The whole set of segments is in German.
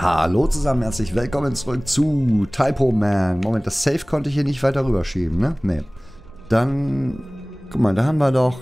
Hallo zusammen, herzlich willkommen zurück zu Typo Man. Moment, das Safe konnte ich hier nicht weiter rüberschieben, ne? Nee. Dann, guck mal, da haben wir doch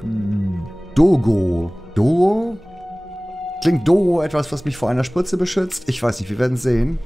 Dogo. Dogo? Klingt Dogo etwas, was mich vor einer Spritze beschützt? Ich weiß nicht, wir werden sehen.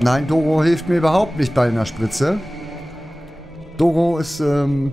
Nein, Doro hilft mir überhaupt nicht bei einer Spritze. Doro ist, ähm,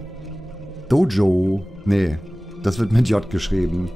Dojo. Nee, das wird mit J geschrieben.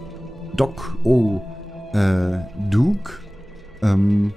Doc, oh, äh, Duke. Ähm,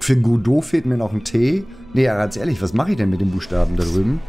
für Godot fehlt mir noch ein T. Nee, ganz ehrlich, was mache ich denn mit den Buchstaben da drüben?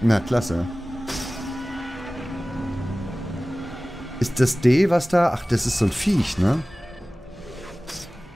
Na, klasse. Ist das D, was da... Ach, das ist so ein Viech, ne?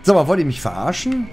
So, aber wollt ihr mich verarschen?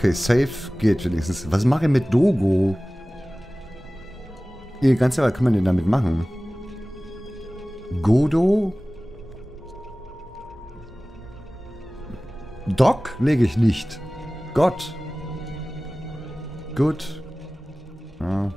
Okay, safe geht wenigstens. Was mache ich mit Dogo? Die ganze was kann man denn damit machen? Godo? Doc lege ich nicht. Gott. Gut. Ja.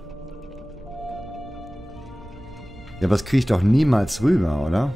Ja, das kriege ich doch niemals rüber, oder?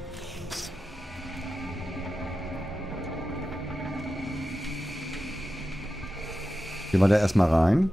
Gehen wir da erstmal rein.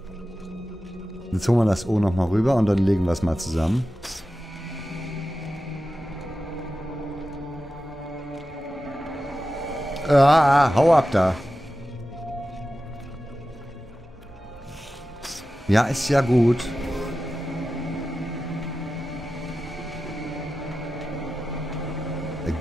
Jetzt holen wir das O nochmal rüber und dann legen wir es mal zusammen. Ah, hau ab da. Ja, ist ja gut.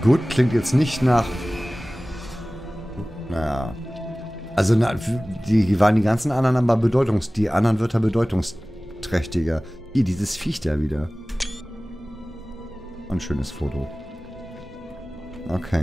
Gut klingt jetzt nicht nach... Also die waren die ganzen anderen aber bedeutungs... Die anderen Wörter bedeutungsträchtiger. Hier, dieses Viech da wieder. Ein schönes Foto. Okay.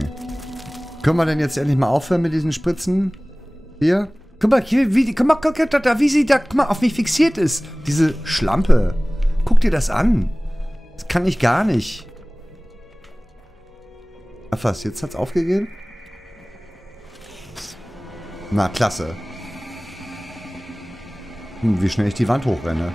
Können wir denn jetzt endlich mal aufhören mit diesen Spritzen? Hier? Guck mal, hier, wie, guck mal, guck da, wie sie da, guck mal, auf mich fixiert ist. Diese Schlampe. Guck dir das an. Das kann ich gar nicht. Ach was, jetzt hat's aufgegeben? Na, klasse. Hm, wie schnell ich die Wand hochrenne.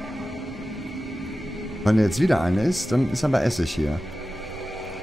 Wenn jetzt wieder eine ist, dann ist aber Essig hier.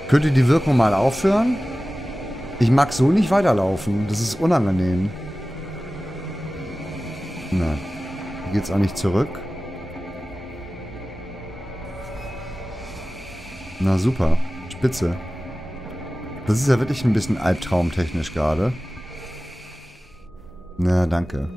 Könnte die Wirkung mal aufhören? Ich mag so nicht weiterlaufen. Das ist unangenehm. Na, geht's auch nicht zurück? Na super. Spitze. Das ist ja wirklich ein bisschen albtraumtechnisch gerade. Na, danke.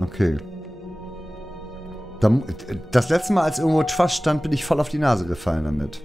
Okay. Das letzte Mal, als irgendwo Trust stand, bin ich voll auf die Nase gefallen damit.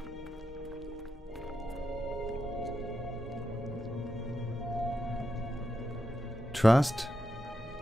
Trust.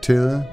Till.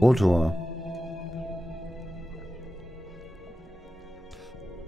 Rotor.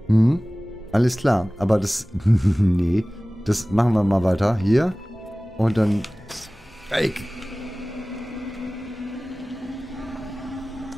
Hm, alles klar. Aber das... nee. Das machen wir mal weiter. Hier. Und dann... Ey.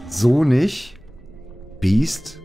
So nicht. Beast.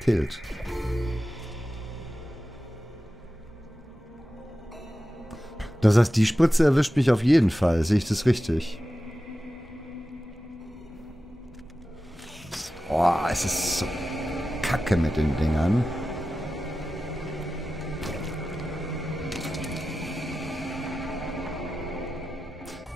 Killed. Das heißt, die Spritze erwischt mich auf jeden Fall. Sehe ich das richtig? Oh, es ist so kacke mit den Dingern.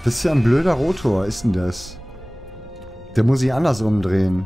Das ist ja ein blöder Rotor, ist denn das? Der muss sich anders umdrehen.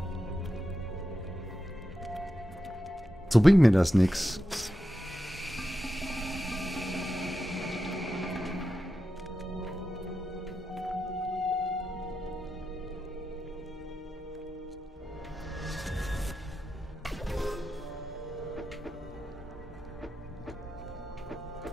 So bringt mir das nichts.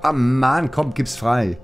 Ah, Mann, komm, gib's frei.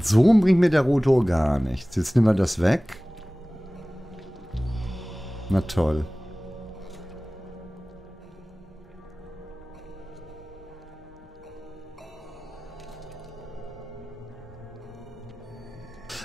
So bringt mir der Rotor gar nichts. Jetzt nehmen wir das weg. Na toll.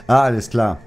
Ah, alles klar.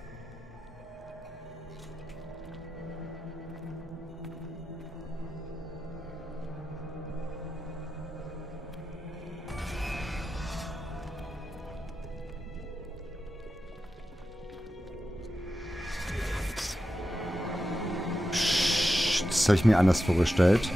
Das habe ich mir anders vorgestellt.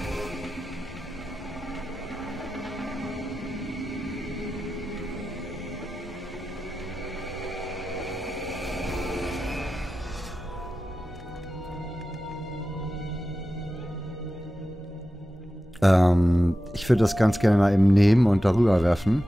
Ähm, ich würde das ganz gerne mal eben nehmen und darüber werfen.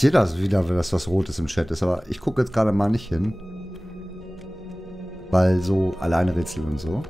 Ich sehe das wieder, dass was Rotes im Chat ist, aber ich gucke jetzt gerade mal nicht hin. Weil so alleine Rätsel und so.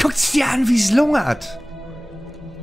Guckt's dir an, wie es lungert!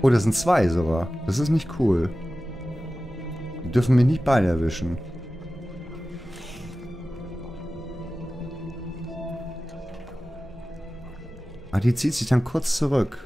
Oh, das sind zwei sogar. Das ist nicht cool. Die dürfen mich nicht beide erwischen. Ah, die zieht sich dann kurz zurück.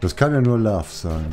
Das kann ja nur Love sein.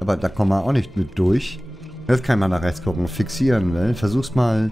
Aber da kommen wir auch nicht mit durch. Jetzt kann man nach rechts gucken. Fixieren will. Versuch's mal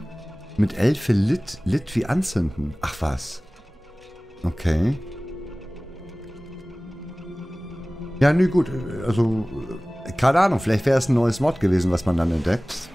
mit Elfe Lit, Lit wie anzünden. Ach was. Okay. Ja, nö, gut. Also, keine Ahnung. Vielleicht wäre es ein neues Mod gewesen, was man dann entdeckt.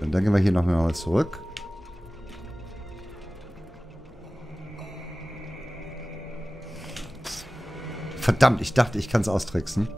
Dann gehen wir hier noch mal zurück. Verdammt, ich dachte, ich kann es austricksen.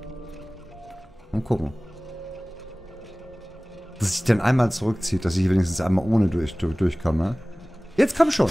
Mal gucken. Dass sich dann einmal zurückzieht, dass ich wenigstens einmal ohne durch, durch, durchkomme. Jetzt komm schon.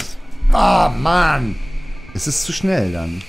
Oh, Mann. Es ist zu schnell dann.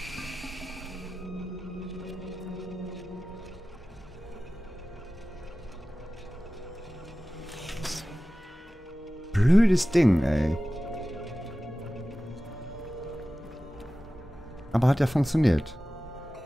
Blödes Ding, ey. Aber hat ja funktioniert.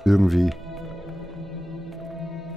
Irgendwie.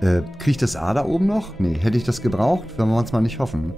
Äh, kriege ich das A da oben noch? Nee, hätte ich das gebraucht? Wenn wir uns mal nicht hoffen.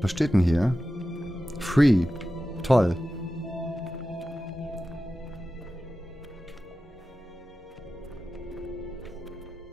Was steht denn hier? Free. Toll.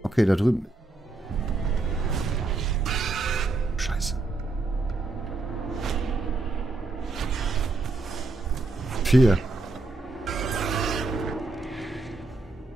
Okay, da drüben. 4.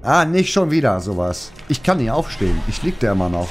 Ah, nicht schon wieder sowas. Ich kann nicht aufstehen. Ich lieg da immer noch.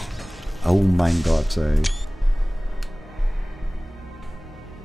Oh mein Gott, ey.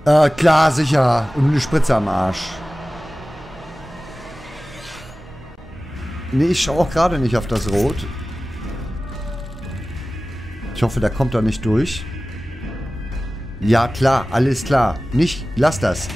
Äh, klar, sicher. Und eine Spritze am Arsch. Nee, ich schaue auch gerade nicht auf das Rot. Ich hoffe, der kommt da nicht durch. Ja, klar, alles klar. Nicht, lass das.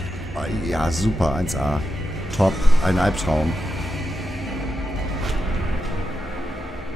Ja, super, 1A. Top, ein Albtraum.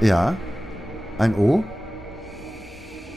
Ja. Ein O.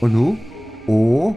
Und nu? O.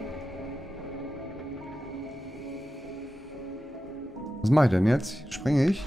Was mache ich denn jetzt? Springe ich?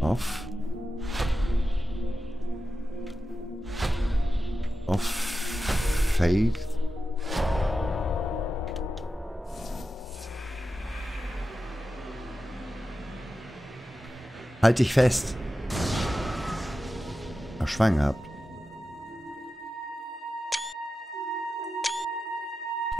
Auf. Auf Faith. Halt dich fest. Schwein gehabt.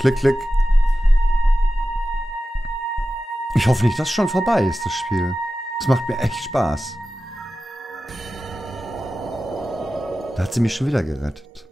Klick, klick. Ich hoffe nicht, dass schon vorbei ist, das Spiel. Es macht mir echt Spaß. Da hat sie mich schon wieder gerettet.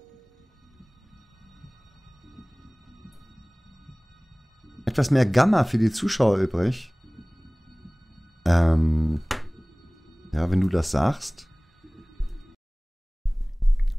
Etwas mehr Gamma für die Zuschauer übrig. Ähm, ja, wenn du das sagst.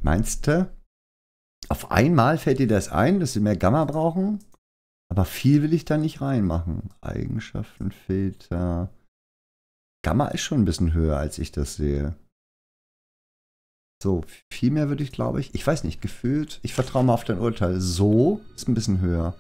Meinst du? Auf einmal fällt dir das ein, dass sie mehr Gamma brauchen? Aber viel will ich da nicht reinmachen. Eigenschaften, Filter. Gamma ist schon ein bisschen höher, als ich das sehe. So, viel mehr würde ich, glaube ich. Ich weiß nicht, gefühlt. Ich vertraue mal auf dein Urteil. So ist ein bisschen höher.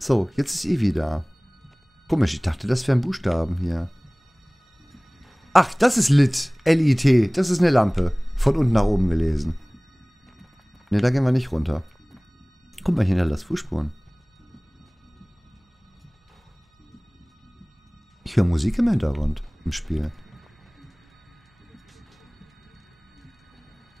So, jetzt ist Eevee da. Komisch, ich dachte, das wären Buchstaben hier. Ach, das ist Lit. L-I-T. Das ist eine Lampe. Von unten nach oben gelesen. Ne, da gehen wir nicht runter. Guck mal, hier hinterlässt Fußspuren. Ich höre Musik im Hintergrund im Spiel.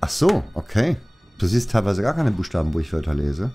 Ach so, okay. Du siehst teilweise gar keine Buchstaben, wo ich Wörter lese.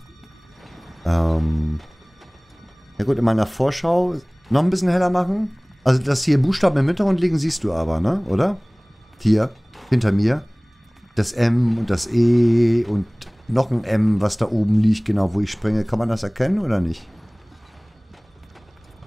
Ähm. Ja gut, in meiner Vorschau noch ein bisschen heller machen. Also, dass hier Buchstaben im Hintergrund liegen, siehst du aber, ne? Oder? Hier, hinter mir. Das M und das E und noch ein M, was da oben liegt, genau wo ich springe. Kann man das erkennen oder nicht?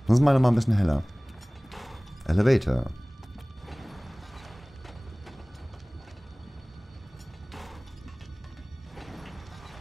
Ist meine mal ein bisschen heller. Elevator.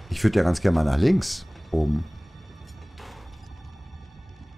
Ich würde ja ganz gerne mal nach links oben.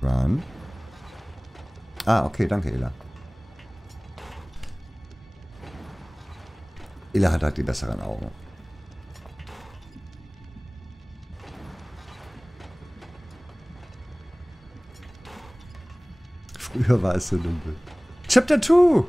Run. Ah, okay, danke, Ela. Ela hat halt die besseren Augen. Früher war es so dunkel. Chapter 2!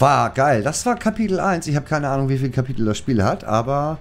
War geil. Das war Kapitel 1. Ich habe keine Ahnung, wie viele Kapitel das Spiel hat, aber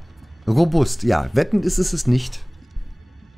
robust. Ja, wetten ist es nicht.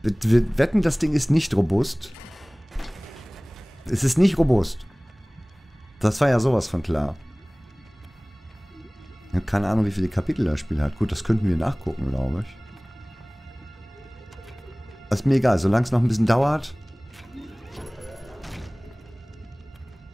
Wetten, das Ding ist nicht robust. Es ist nicht robust. Das war ja sowas von klar. Ich habe keine Ahnung, wie viele Kapitel das Spiel hat. Gut, das könnten wir nachgucken, glaube ich. ist mir egal, solange es noch ein bisschen dauert.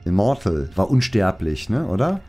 Immortal war unsterblich, ne, oder?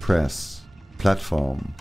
Press. Plattform.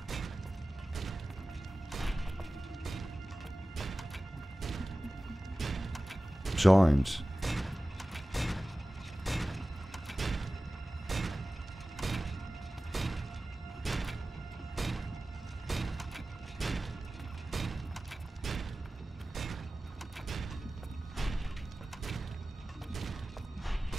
Joint.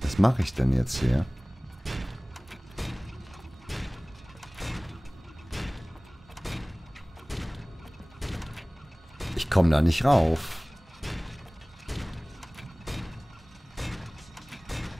Was mache ich denn jetzt hier? Komme da nicht rauf.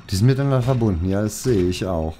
Die sind miteinander verbunden. Ja, das sehe ich auch.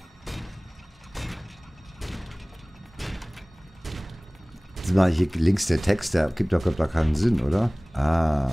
Sieh mal, hier links der Text, der gibt doch gar keinen Sinn, oder? Ah.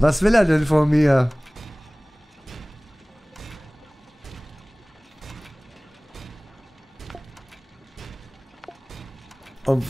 Was will er denn von mir? Und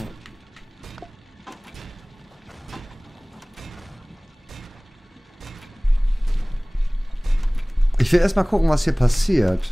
ich will erstmal gucken, was hier passiert.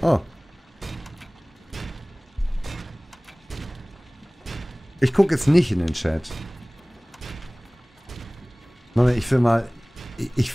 Oh. Ich gucke jetzt nicht in den Chat. Ich will mal... Ich, ich,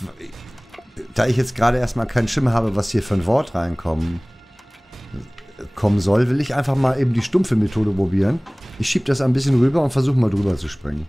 da ich jetzt gerade erstmal keinen Schimmer habe, was hier für ein Wort reinkommen kommen soll, will ich einfach mal eben die stumpfe Methode probieren. Ich schiebe das ein bisschen rüber und versuche mal drüber zu springen.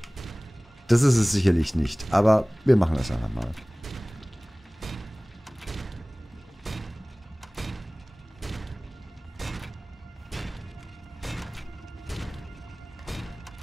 Das ist es sicherlich nicht, aber wir machen das einfach mal.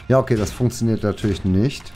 Ja, okay, das funktioniert natürlich nicht.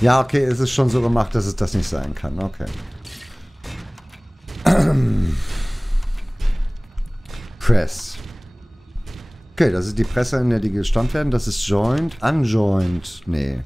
Ja, okay, es ist schon so gemacht, dass es das nicht sein kann. Okay. Press. Okay, das ist die Presse, in der die gestammt werden. Das ist Joint, Unjoint. Nee.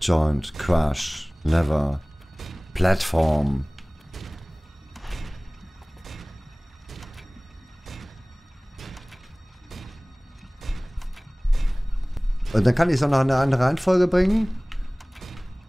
Joint, Crush, Lever, Platform. Und dann kann ich es auch noch in eine andere Reihenfolge bringen.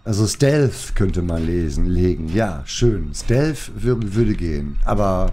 Also Stealth könnte man lesen, legen. Ja, schön. Stealth würde gehen. Aber...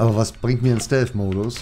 Aber was bringt mir ein Stealth-Modus?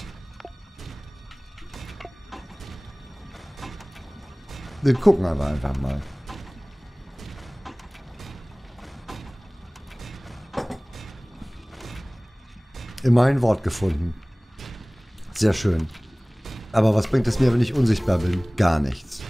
Wir gucken aber einfach mal. Immer ein Wort gefunden. Sehr schön. Aber was bringt es mir, wenn ich unsichtbar bin? Gar nichts.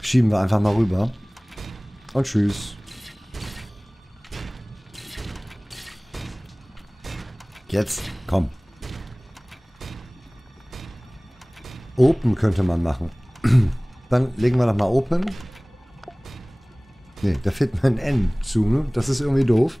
Schieben wir einfach mal rüber. Und tschüss. Jetzt, komm. Open könnte man machen. Dann legen wir nochmal Open. Ne, da fehlt mir ein N zu, ne? Das ist irgendwie doof.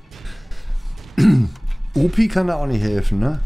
Opi kann da auch nicht helfen, ne?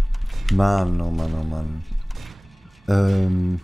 Mann, oh Mann, oh Mann. Ähm...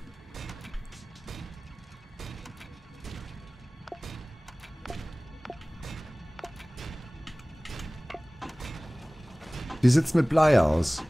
Wie sieht's mit Blei aus?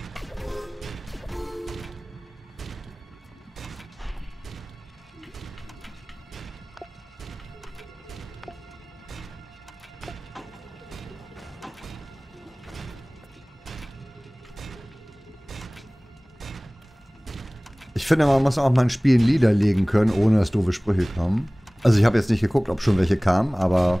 Finde, man muss auch mal ein Spiel in Lieder legen können, ohne dass doofe Sprüche kommen. Also ich habe jetzt nicht geguckt, ob schon welche kamen, aber...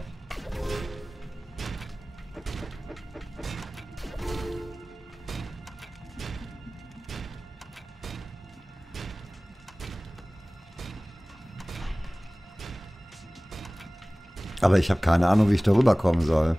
Aber ich habe keine Ahnung, wie ich darüber kommen soll.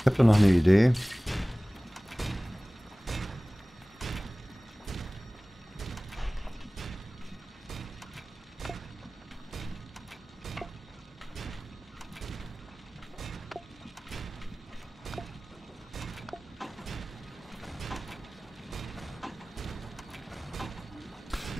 Ich habe da noch eine Idee.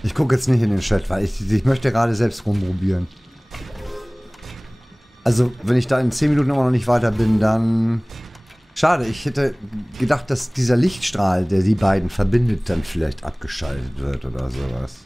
Ich gucke jetzt nicht in den Chat, weil ich, ich möchte gerade selbst rumprobieren. Also, wenn ich da in 10 Minuten immer noch nicht weiter bin, dann... Schade, ich hätte gedacht, dass dieser Lichtstrahl, der die beiden verbindet, dann vielleicht abgeschaltet wird oder sowas.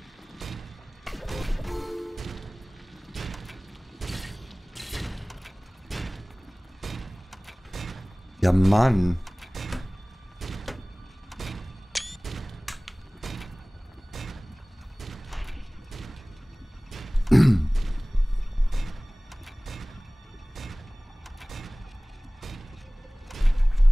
Ja, Mann.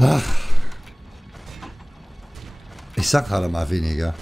Ach. Ich sag gerade mal weniger.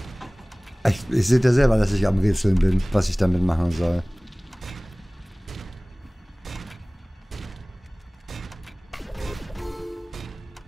Ich, ich sehe ja selber, dass ich am Rätseln bin, was ich damit machen soll.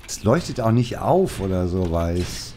Es leuchtet auch nicht auf oder so weiß.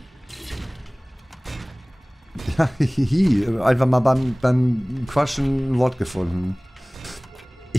Ja, hihi. Einfach mal beim, beim Quatschen ein Wort gefunden.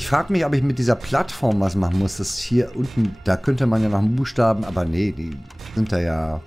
Ich frage mich, ob ich mit dieser Plattform was machen muss. Das hier unten, da könnte man ja noch einen Buchstaben, aber nee, die sind da ja...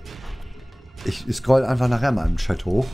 Ich, scroll einfach nachher mal im Chat hoch.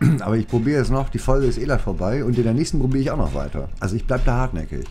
Aber ich probiere es noch, die Folge ist eh gleich vorbei und in der nächsten probiere ich auch noch weiter. Also ich bleibe da hartnäckig.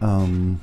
Ähm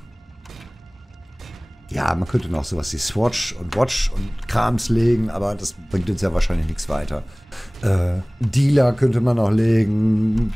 ja, man könnte noch sowas wie Swatch und Watch und Krams legen, aber das bringt uns ja wahrscheinlich nichts weiter. Äh, Dealer könnte man noch legen,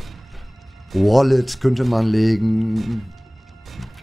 Wallet könnte man legen.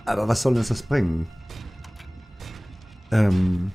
Aber was soll uns das bringen? Ähm,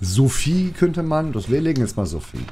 Sophie könnte man, das wir legen jetzt mal Sophie.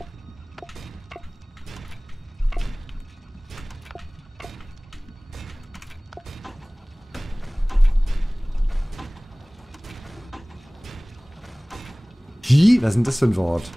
Hi? Was ist denn das für ein Wort?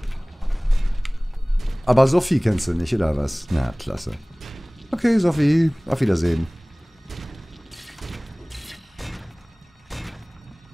Aber Sophie kennst du nicht, oder was? Na, klasse. Okay, Sophie, auf Wiedersehen.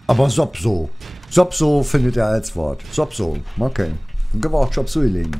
Aber Sopso. Sopso findet er als Wort. Sopso, okay. Können wir auch Job legen.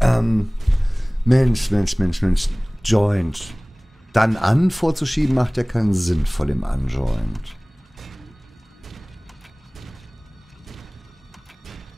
Ähm, Mensch, Mensch, Mensch, Mensch. Joint. Dann an vorzuschieben macht ja keinen Sinn vor dem Unjoint.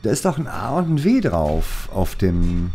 Da ist doch ein A und ein W drauf auf dem...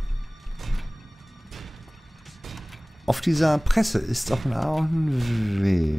Auf dieser Presse ist doch ein A und ein W.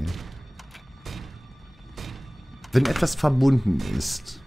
Wenn etwas verbunden ist,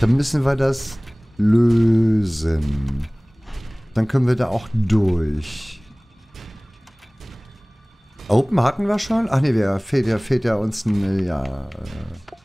dann müssen wir das lösen. Dann können wir da auch durch. Open hatten wir schon? Ach nee, der fehlt ja, fehlt ja uns ein... Ja... Äh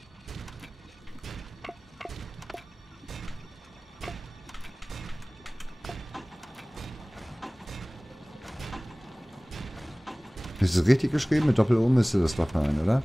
Ist es richtig geschrieben? Mit Doppel-O müsste das doch sein, oder?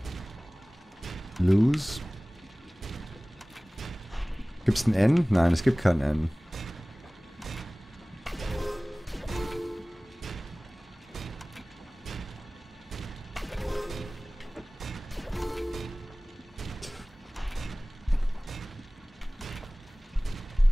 Lose. Gibt es ein N? Nein, es gibt kein N.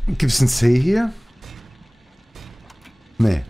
Gibt es ein C hier? Nee.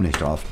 Kam nicht drauf.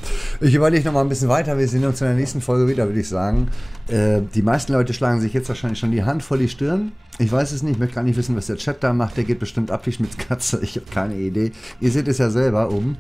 Ich überlege noch mal ein bisschen weiter. Wir sehen uns in der nächsten Folge wieder, würde ich sagen. Äh, die meisten Leute schlagen sich jetzt wahrscheinlich schon die Hand vor die Stirn. Ich weiß es nicht. Ich möchte gar nicht wissen, was der Chat da macht. Der geht bestimmt ab wie Schmitzkatze. Ich habe keine Idee. Ihr seht es ja selber oben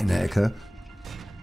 in der Ecke.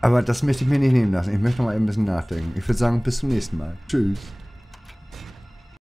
Aber das möchte ich mir nicht nehmen lassen. Ich möchte noch mal ein bisschen nachdenken. Ich würde sagen, bis zum nächsten Mal. Tschüss.